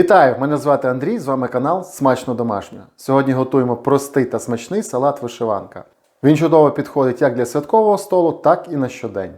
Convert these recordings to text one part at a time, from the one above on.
Вітаю! Мене звати Андрій, з вами канал Смачно Домашньо. Сьогодні готуємо простий та смачний салат вишиванка. Він чудово підходить як для святкового столу, так і на щодень.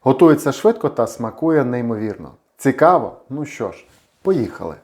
Готується швидко та смакує неймовірно. Цікаво? Ну що ж, поїхали.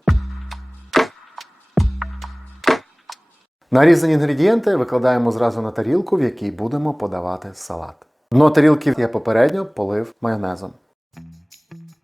Нарізані інгредієнти викладаємо зразу на тарілку, в якій будемо подавати салат. Дно тарілки я попередньо полив майонезом.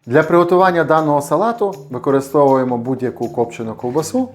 Для приготування даного салату використовуємо будь-яку копчену ковбасу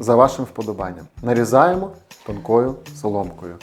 за вашим вподобанням. Нарізаємо тонкою соломкою.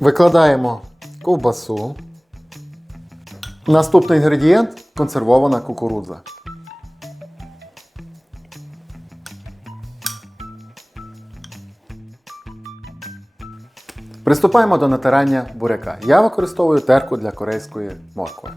Викладаємо ковбасу. Наступний інгредієнт консервована кукурудза. Приступаємо до натирання буряка. Я використовую терку для корейської моркви.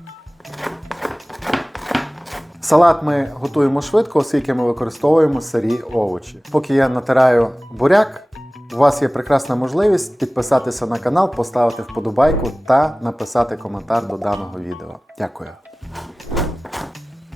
Салат ми готуємо швидко, оскільки ми використовуємо сирі овочі. Поки я натираю буряк, у вас є прекрасна можливість підписатися на канал, поставити вподобайку та написати коментар до даного відео. Дякую.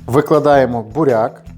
Викладаємо буряк.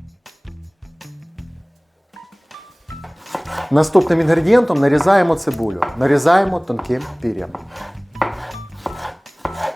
Наступним інгредієнтом нарізаємо цибулю. Нарізаємо тонким пір'ям.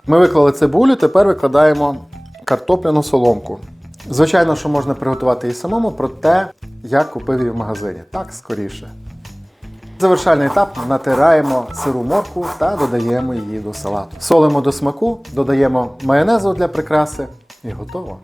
Ми виклали цибулю, тепер викладаємо картопляну соломку. Звичайно, що можна приготувати і самому, проте я купив її в магазині. Так скоріше. Завершальний етап натираємо сиру моркву та додаємо її до салату. Солимо до смаку, додаємо майонезу для прикраси і готово.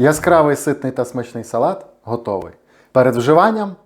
Яскравий ситний та смачний салат готовий. Перед вживанням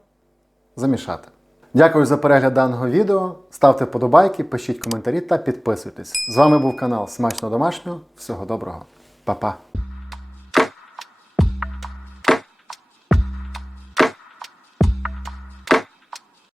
замішати. Дякую за перегляд даного відео. Ставте вподобайки, пишіть коментарі та підписуйтесь. З вами був канал Смачно Домашнього. Всього доброго. Па-па.